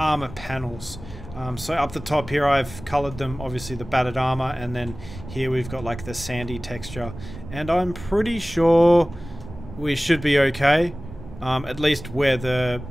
armor panels. Um, so up the top here, I've colored them, obviously the battered armor, and then here we've got like the sandy texture. And I'm pretty sure we should be okay, um, at least where the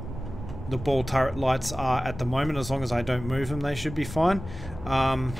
the ball turret lights are at the moment. As long as I don't move them, they should be fine. Um,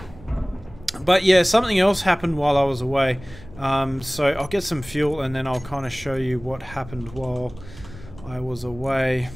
but yeah, something else happened while I was away. Um, so I'll get some fuel and then I'll kind of show you what happened while I was away.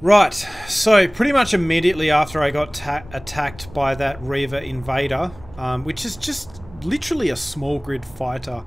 Right, so pretty much immediately after I got attacked by that Reaver Invader, um, which is just literally a small grid fighter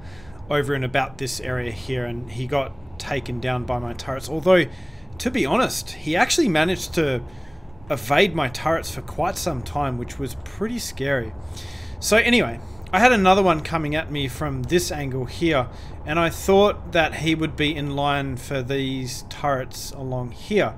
over and about this area here, and he got taken down by my turrets. Although, to be honest, he actually managed to evade my turrets for quite some time, which was pretty scary. So anyway, I had another one coming at me from this angle here, and I thought that he would be in line for these turrets along here.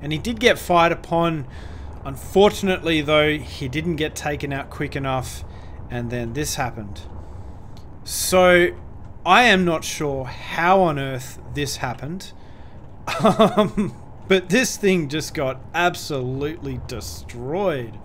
And he did get fired upon. Unfortunately, though, he didn't get taken out quick enough, and then this happened. So, I am not sure how on earth this happened. Um, But this thing just got absolutely destroyed.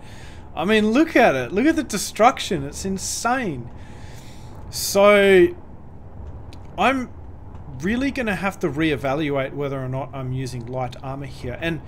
I mean, look at it. Look at the destruction. It's insane. So, I'm really going to have to reevaluate whether or not I'm using light armor here. And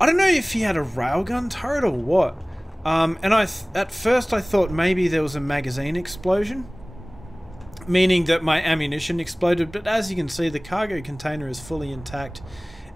I don't know if he had a railgun turret or what. Um, and I at first I thought maybe there was a magazine explosion. Meaning that my ammunition exploded. But as you can see, the cargo container is fully intact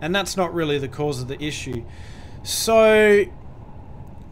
and that's not really the cause of the issue. So,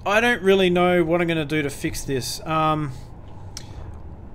I don't really know what I'm going to do to fix this. Um,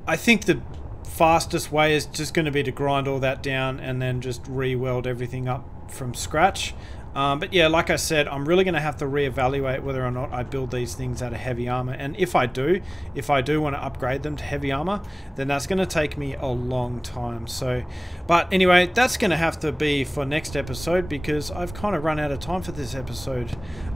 I think the fastest way is just going to be to grind all that down and then just re-weld everything up from scratch. Um, but yeah, like I said, I'm really going to have to reevaluate whether or not I build these things out of heavy armor. And if I do, if I do want to upgrade them to heavy armor, then that's going to take me a long time. So, but anyway, that's going to have to be for next episode because I've kind of run out of time for this episode.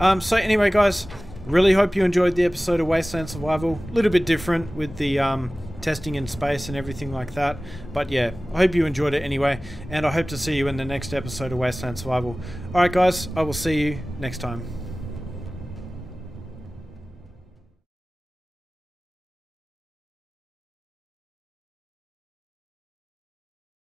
Um, so anyway, guys, really hope you enjoyed the episode of Wasteland Survival. A little bit different with the um, testing in space and everything like that. But yeah, I hope you enjoyed it anyway, and I hope to see you in the next episode of Wasteland Survival. Alright guys, I will see you next time.